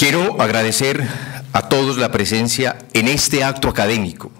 Quiero agradecer a todos la presencia en este acto académico,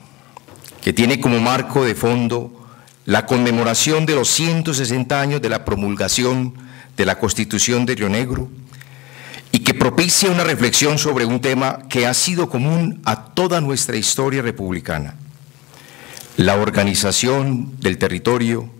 que tiene como marco de fondo la conmemoración de los 160 años de la promulgación de la Constitución de Río Negro y que propicia una reflexión sobre un tema que ha sido común a toda nuestra historia republicana, la organización del territorio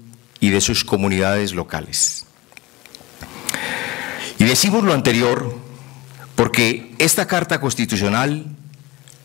y de sus comunidades locales. Y decimos lo anterior porque esta Carta Constitucional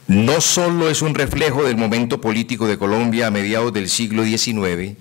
no solo es un reflejo del momento político de Colombia a mediados del siglo XIX,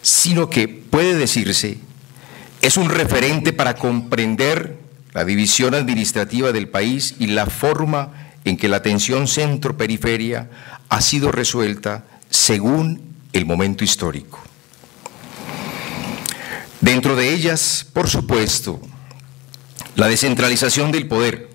sino que puede decirse es un referente para comprender la división administrativa del país y la forma en que la tensión centro-periferia ha sido resuelta según el momento histórico. Dentro de ellas, por supuesto, la descentralización del poder,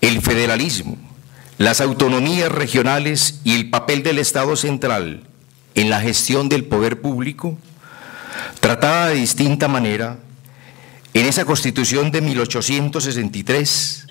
el federalismo, las autonomías regionales y el papel del Estado central en la gestión del poder público, tratada de distinta manera, en esa constitución de 1863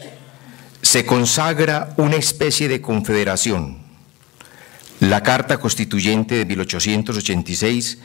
se consagra una especie de confederación, la Carta Constituyente de 1886,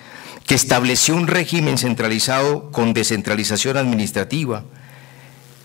que estableció un régimen centralizado con descentralización administrativa,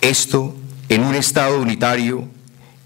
esto en un Estado unitario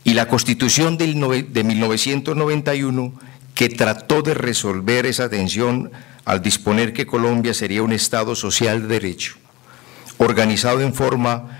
y la Constitución de 1991 que trató de resolver esa tensión al disponer que Colombia sería un Estado social de derecho, organizado en forma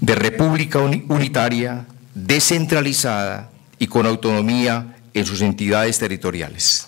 de república unitaria, descentralizada y con autonomía en sus entidades territoriales.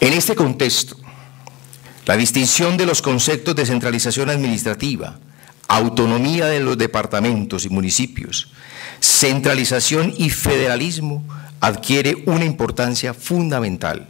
En este contexto, la distinción de los conceptos de centralización administrativa, autonomía de los departamentos y municipios, centralización y federalismo adquiere una importancia fundamental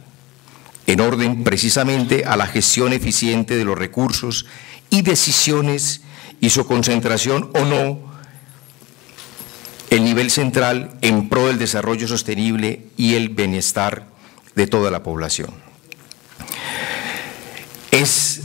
en orden precisamente a la gestión eficiente de los recursos y decisiones y su concentración o no el nivel central en pro del desarrollo sostenible y el bienestar de toda la población. Es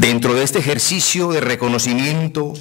Dentro de este ejercicio de reconocimiento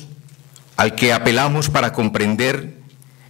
al que apelamos para comprender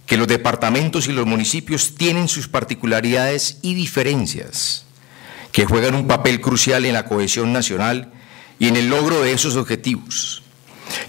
que los departamentos y los municipios tienen sus particularidades y diferencias, que juegan un papel crucial en la cohesión nacional y en el logro de esos objetivos,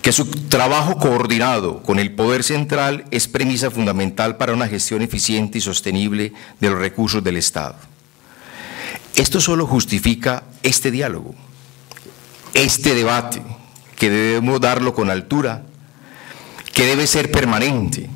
que su trabajo coordinado con el poder central es premisa fundamental para una gestión eficiente y sostenible de los recursos del Estado. Esto solo justifica este diálogo este debate, que debemos darlo con altura, que debe ser permanente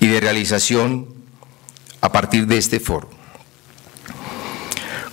y de realización a partir de este foro.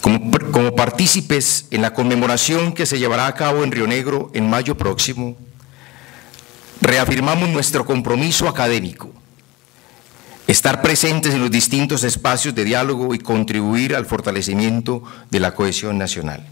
Como, como, partícipes en la conmemoración que se llevará a cabo en Río Negro en mayo próximo, reafirmamos nuestro compromiso académico, estar presentes en los distintos espacios de diálogo y contribuir al fortalecimiento de la cohesión nacional.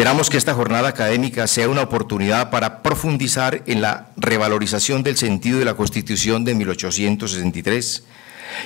Esperamos que esta jornada académica sea una oportunidad para profundizar en la revalorización del sentido de la Constitución de 1863,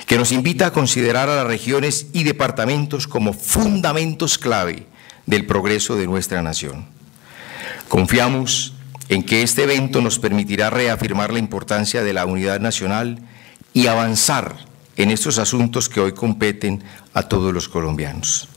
que nos invita a considerar a las regiones y departamentos como fundamentos clave del progreso de nuestra nación. Confiamos en que este evento nos permitirá reafirmar la importancia de la unidad nacional y avanzar en estos asuntos que hoy competen a todos los colombianos.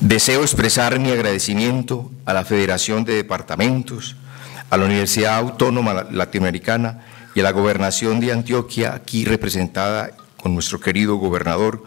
Deseo expresar mi agradecimiento a la Federación de Departamentos, a la Universidad Autónoma Latinoamericana y a la Gobernación de Antioquia, aquí representada con nuestro querido gobernador,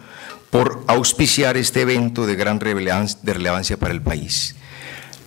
por auspiciar este evento de gran relevancia para el país.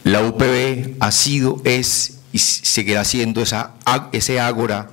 La UPB ha sido, es y seguirá siendo esa, ese ágora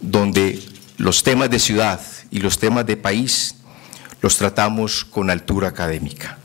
donde los temas de ciudad y los temas de país los tratamos con altura académica.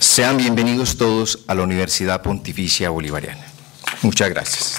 Sean bienvenidos todos a la Universidad Pontificia Bolivariana. Muchas gracias.